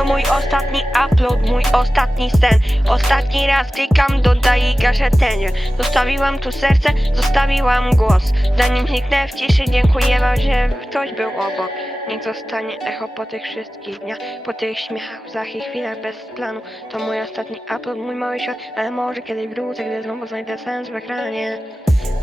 To mój ostatni upload, mój ostatni sen. Ostatni raz klikam, dodaj i gaszę ten Zostawiłam tu serce, zostawiłam głos. Zanim zniknę w ciszy, dziękuję wam, że ktoś był obok. Niech zostanie echo po tych wszystkich dniach Po tych śmiechach, łzach i chwilach bez planu. To mój ostatni upload, mój mały świat Ale może kiedyś wrócę, gdy znowu znajdę sens w ekranie.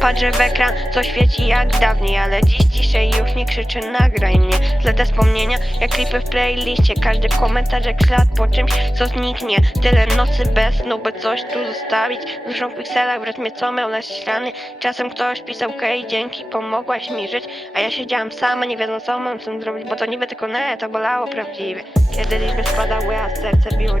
Patrzę w ekran, co świeci jak dawniej Ale dziś ciszej nie krzyczy nagraj mnie. Tle te wspomnienia, jak klipy w playliście. Każdy komentarz jak ślad po czymś, co zniknie. Tyle nocy bez snu, by coś tu zostawić. W pikselach w rytmie, co miał na ściany Czasem ktoś pisał, hej, dzięki, pomogłaś mi żyć. A ja siedziałam sama, nie wiedząc co mam z tym zrobić Bo to niby tylko ne, to bolało prawdziwie. Kiedy liczby spadały, a serce biło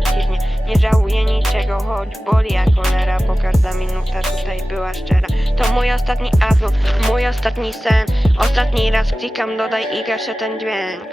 dziwnie. Nie żałuję niczego, choć boli jak cholera Bo każda minuta tutaj była szczera To mój ostatni upload, mój ostatni sen Ostatni raz klikam, dodaj i gaszę ten dźwięk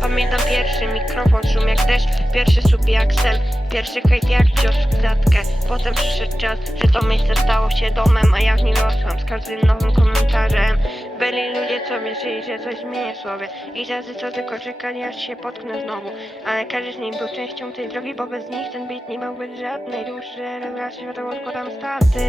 Pamiętam pierwszy mikrofon, szum jak deszcz, pierwszy słup jak sen, pierwszy hejt jak cios w klatkę. Potem przyszedł czas, że to miejsce stało się domem, a ja w nim rosłam z każdym nowym komentarzem. Byli ludzie, co wierzyli, że coś zmienię w sobie i tacy, co tylko czekali, aż się potknę znowu. Ale każdy z nich był częścią tej drogi, bo bez nich ten beat nie miałby żadnej duszy. Relacji światło odkładam staty.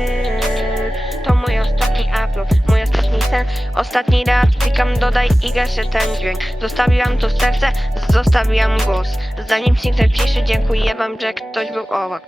To mój ostatni upload, mój ostatni sen. Ostatni raz klikam dodaj i gaszę ten dźwięk. Zostawiłam tu serce, zostawiłam głos. Zanim zniknę ciszy, dziękuję wam, że ktoś był obok.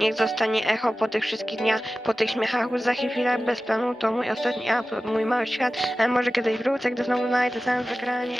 Niech zostanie echo po tych wszystkich dniach, po tych śmiechach, łzach i chwilach bez planu. To mój ostatni upload, mój mały świat, ale może kiedyś wrócę, gdy znowu znajdę ten w ekranie.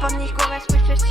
Podnieś głowę, spójrz przed